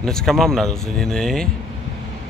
Dneska mám narozeniny.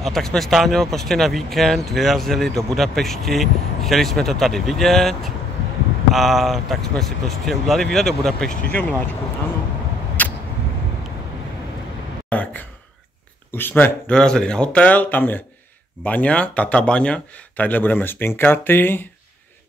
A tak jsme s prostě na víkend vyrazili do Budapešti. Chtěli jsme to tady vidět. A tak jsme si prostě udělali výlet do Budapešti, že Miláčku? Ano. Tak, už jsme dorazili na hotel, tam je baňa, tata baňa. Tadyhle budeme spinkaty.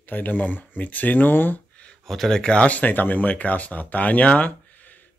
Tadyhle mám micinu. Hotel je krásný, tam je moje krásná Táňa.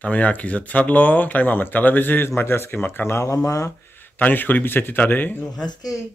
Tam je nějaký zrcadlo, tady máme televizi s maďarskýma kanálama. Táňuško, líbí se ti tady? No hezky.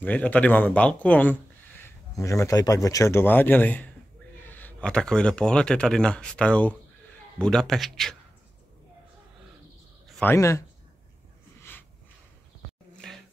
Víš? A tady máme balkon. Můžeme tady pak večer dováděli. A takovýhle pohled je tady na starou Budapešť. Fajné.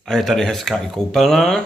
A je tady hezká i koupelna.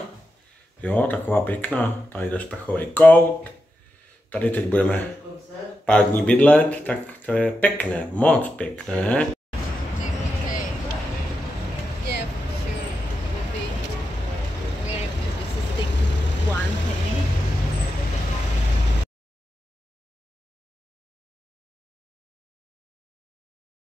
Jo, taková pěkná. Tady jde spechový kout. Tady teď budeme pár dní bydlet, tak to je pěkné, moc pěkné.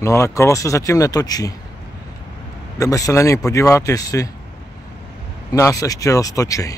No ale kolo se zatím netočí. Jdeme se na něj podívat, jestli nás ještě roztočí.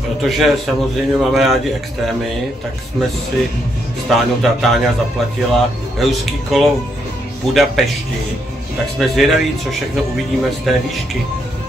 Protože samozřejmě máme rádi extrémy, tak jsme si stánu Tatáňa zaplatila ruský kolo v Budapešti. Tak jsme zvědaví, co všechno uvidíme z té výšky.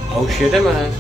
A už jedeme.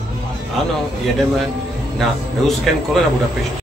Ano, jedeme na ruském kole na Budapešti.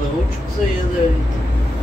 Lehoučku se jede.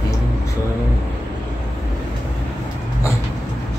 Hmm, co je?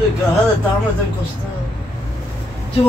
Říká, hele, tamhle ten kostel. Ty.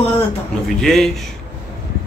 No vidíš?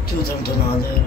Ty vole, tam to nádhera.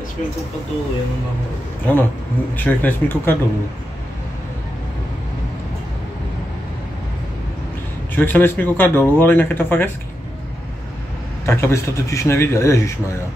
Nesmím koukat dolů, jenom nahoru. Ano, člověk nesmí koukat dolů. Člověk se nesmí koukat dolů, ale jinak je to fakt hezký. Takhle bys to totiž neviděl, Ježíš Maria.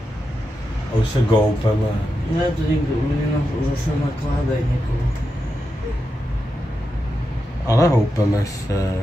A už se goupeme. Ne, to někdo u mě zase nakládají někoho. Ale houpeme se.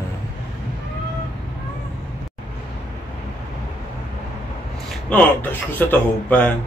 No, trošku se to houpe.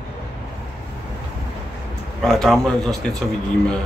Ale tamhle zase něco vidíme.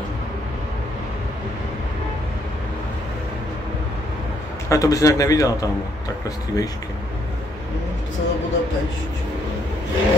Ale to bys jinak neviděla tam, takhle z té výšky. Celá Budapešť.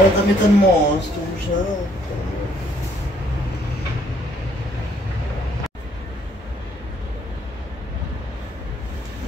Ale tam je ten most, to už ne.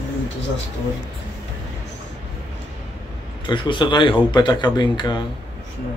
Nevím to za stolik. Trošku se tady houpe ta kabinka. Už ne.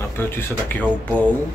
Naproti se taky houpou.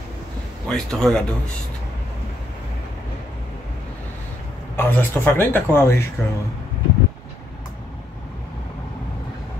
Mají z toho radost. Ale zase to fakt není taková výška. ale.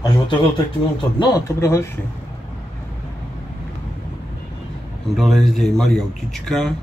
Až otevřel teď jenom to dno, to bude horší. Tam dole jezdí malý autička.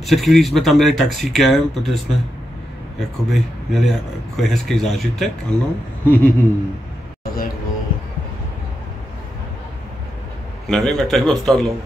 Před chvílí jsme tam měli taxíkem, protože jsme jakoby měli jako hezký zážitek, ano. Nevím, jak tady bylo stadlo.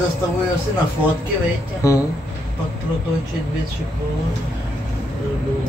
Oni zastavují asi na fotky, viď? A Hm. pak protočit dvě, tři kola. dolů.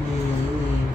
Mm.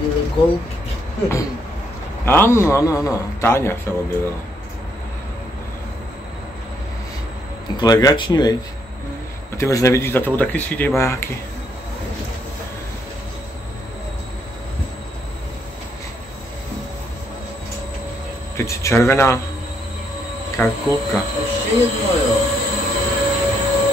Jsme objevili golf. Ano, ano, ano. Táňa se objevila. to legrační, viď? A ty vůbec nevidíš, za tebou taky svítí bajáky. Teď červená kalkulka. Ještě jedno, jo.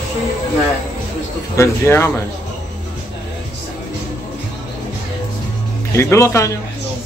Ještě jedno. Ne, už to Bez děláme. Bylo, Táňo? No.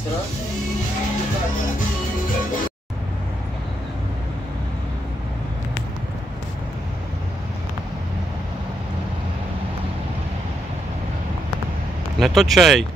Netočej.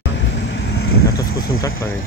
Já to zkusím takhle. viď.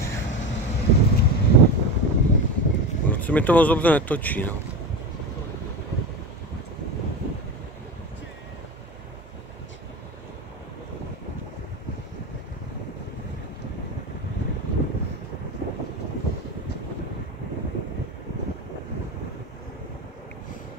V noci mi to moc dobře netočí, no.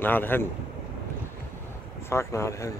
not him. Fuck not him.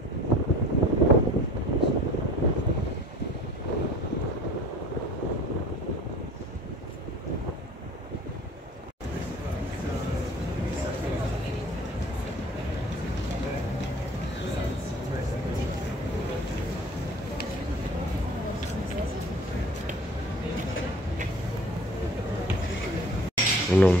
No,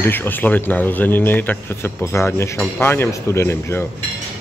když oslavit narozeniny, tak přece pořádně šampáněm studeným, že jo?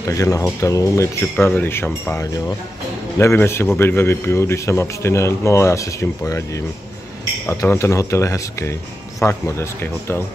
Takže na hotelu mi připravili šampáň, jo? Nevím, jestli obě dvě vypiju, když jsem abstinent, no ale já si s tím poradím. A tenhle ten hotel je hezký. Fakt moc hezký hotel.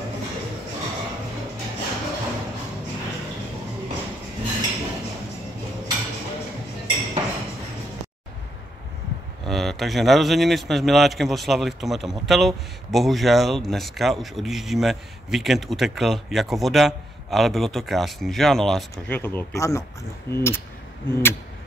Takže narozeniny jsme s Miláčkem oslavili v tomto hotelu. Bohužel dneska už odjíždíme, víkend utekl jako voda, ale bylo to krásný, že ano, lásko, že to bylo pěkné. Ano, ano.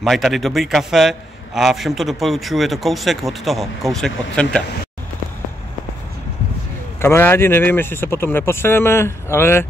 Mají tady dobrý kafe a všem to doporučuji, je to kousek od toho, kousek od centra. Kamarádi, nevím, jestli se potom neposedeme, ale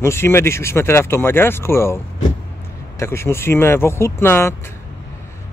musíme, když už jsme teda v tom Maďarsku, jo, tak už musíme ochutnat,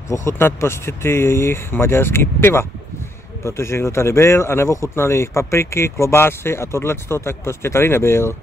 ochutnat prostě ty jejich maďarský piva. Protože kdo tady byl a neochutnal jejich papriky, klobásy a tohleto, tak prostě tady nebyl.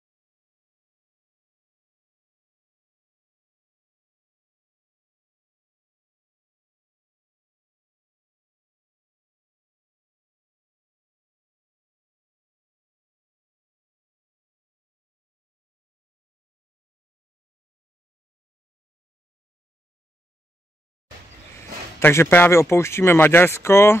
Takže právě opouštíme Maďarsko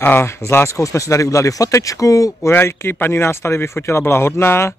a s láskou jsme si tady udali fotečku u Rajky, paní nás tady vyfotila, byla hodná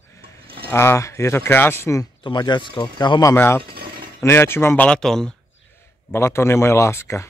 a je to krásný, to Maďarsko. Já ho mám rád. A nejradši mám Balaton. Balaton je moje láska.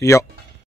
Jo.